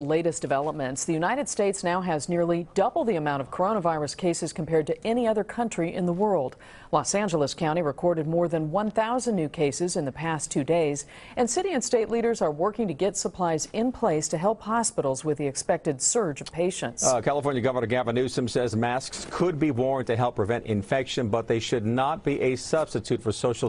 Latest developments. The United States now has nearly double the amount of coronavirus cases compared to any other country in the world. Los Angeles County recorded more than 1,000 new cases in the past two days, and city and state leaders are working to get supplies in place to help hospitals with the expected surge of patients. Uh, California Governor Gavin Newsom says masks could be worn to help prevent infection, but they should not be a substitute for social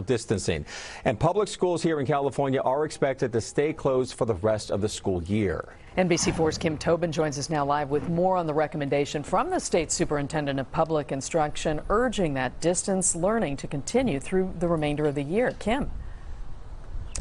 distancing. And public schools here in California are expected to stay closed for the rest of the school year. NBC4's Kim Tobin joins us now live with more on the recommendation from the state superintendent of public instruction urging that distance learning to continue through the remainder of the year. Kim.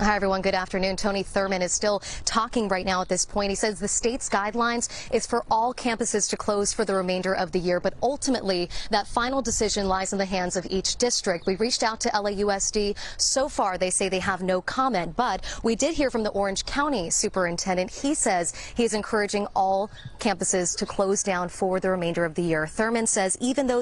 Hi, everyone. Good afternoon. Tony Thurmond is still talking right now at this point. He says the state's guidelines is for all campuses to close for the remainder of the year, but ultimately that final decision lies in the hands of each district. We reached out to LAUSD. So far, they say they have no comment, but we did hear from the Orange County superintendent. He says he is encouraging all campuses to close down for the remainder of the year. Thurmond says even though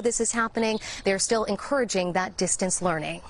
this is happening, they're still encouraging that distance learning.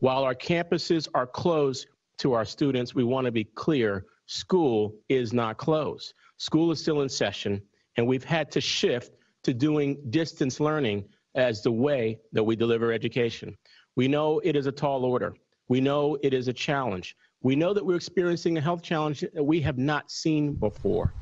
While our campuses are closed to our students, we want to be clear school is not closed. School is still in session, and we've had to shift to doing distance learning as the way that we deliver education. We know it is a tall order. We know it is a challenge. We know that we're experiencing a health challenge that we have not seen before.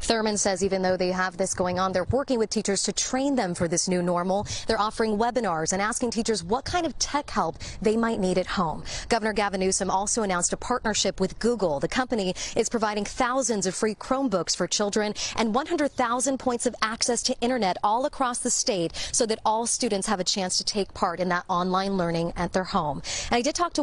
Thurmond says even though they have this going on, they're working with teachers to train them for this new normal. They're offering webinars and asking teachers what kind of tech help they might need at home. Governor Gavin Newsom also announced a partnership with Google. The company is providing thousands of free Chromebooks for children and 100,000 points of access to internet all across the state so that all students have a chance to take part in that online learning at their home. And I did talk to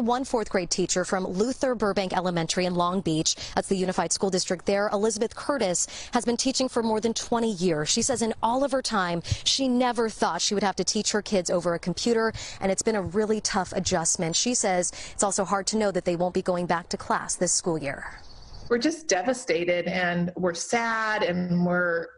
one fourth grade teacher from Luther Burbank Elementary in Long Beach. That's the Unified School District there. Elizabeth Curtis has been teaching for more than 20 years. She says in all of her time, she never thought she would have to teach her kids over a computer, and it's been a really tough adjustment. She says it's also hard to know that they won't be going back to class this school year. We're just devastated and we're sad and we're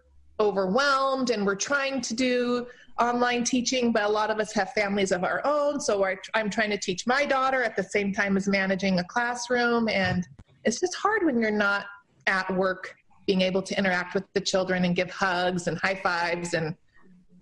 overwhelmed and we're trying to do online teaching, but a lot of us have families of our own. So I'm trying to teach my daughter at the same time as managing a classroom. And it's just hard when you're not at work being able to interact with the children and give hugs and high fives and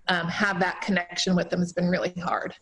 um, have that connection with them has been really hard.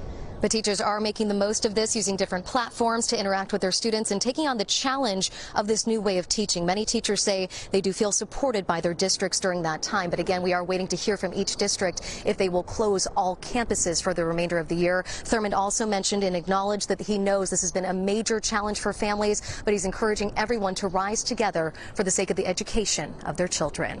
But teachers are making the most of this, using different platforms to interact with their students and taking on the challenge of this new way of teaching. Many teachers say they do feel supported by their districts during that time. But again, we are waiting to hear from each district if they will close all campuses for the remainder of the year. Thurmond also mentioned and acknowledged that he knows this has been a major challenge for families, but he's encouraging everyone to rise together for the sake of the education of their children.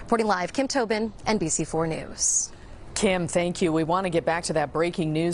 Reporting live, Kim Tobin, NBC4 News. Kim, thank you. We want to get back to that breaking news.